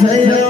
Say no.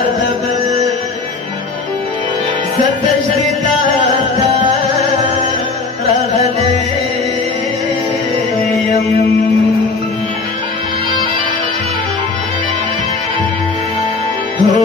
रो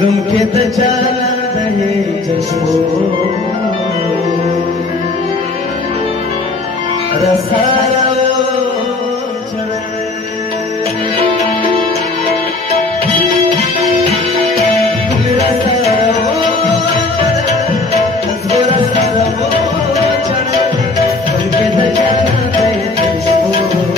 रमे त चवो रसा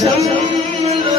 जन्म लो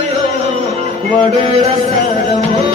वड़ो रसदमो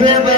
بما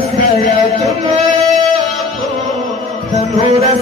ستيا تو کو تنورا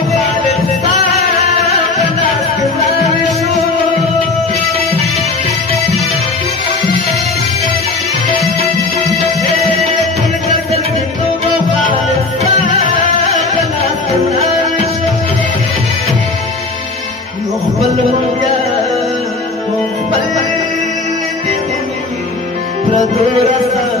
Pra tu razão